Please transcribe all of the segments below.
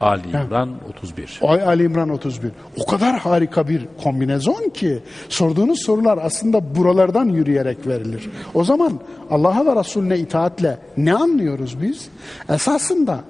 Ali İmran 31. Ay Ali İmran 31. O kadar harika bir kombinezon ki sorduğunuz sorular aslında buralardan yürüyerek verilir. O zaman Allah'a ve Resulüne itaatle ne anlıyoruz biz? Esasında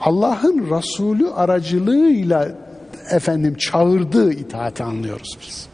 Allah'ın Resulü aracılığıyla efendim çağırdığı itaati anlıyoruz biz.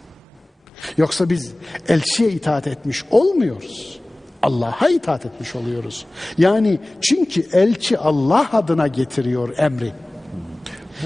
Yoksa biz elçiye itaat etmiş olmuyoruz. Allah'a itaat etmiş oluyoruz. Yani çünkü elçi Allah adına getiriyor emri.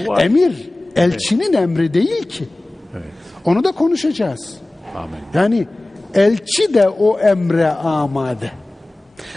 Bu Emir elçinin emri değil ki. Evet. Onu da konuşacağız. Amin. Yani elçi de o emre amade.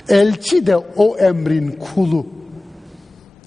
Elçi de o emrin kulu.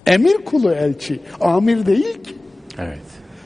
Emir kulu elçi, amir değil ki. Evet.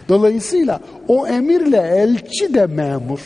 Dolayısıyla o emirle elçi de memur.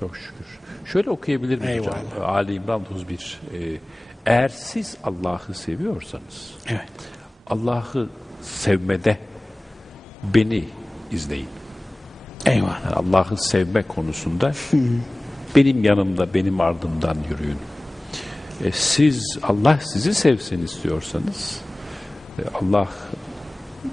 Çok şükür. Şöyle okuyabilir miyim hocam? Ali İmran 31. Ee, eğer siz Allah'ı seviyorsanız Evet. Allah'ı sevmede beni izleyin. Eyvallah. Yani Allah'ı sevme konusunda benim yanımda, benim ardımdan yürüyün. E, siz, Allah sizi sevsin istiyorsanız e, Allah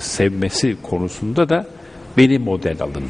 sevmesi konusunda da beni model alın.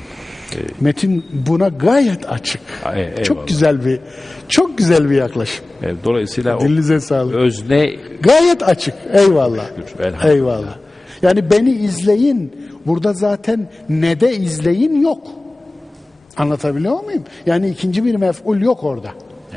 Metin buna gayet açık. E, eyvallah. Çok güzel bir çok güzel bir yaklaşım. E, dolayısıyla Dilinize sağlık. özne Gayet açık. Eyvallah. Şükür. Eyvallah. Yani beni izleyin. Burada zaten ne de izleyin yok. Anlatabiliyor muyum? Yani ikinci bir mef'ul yok orada.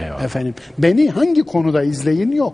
Eyvallah. Efendim beni hangi konuda izleyin yok.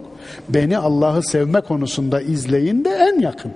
Beni Allah'ı sevme konusunda izleyin de en yakın.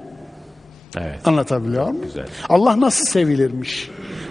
evet. Anlatabiliyor muyum? Güzel. Allah nasıl sevilirmiş?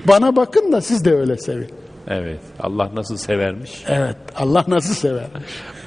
Bana bakın da siz de öyle sevin. Evet. Allah nasıl severmiş? Evet. Allah nasıl sever?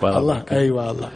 Bana Allah bakın. eyvallah.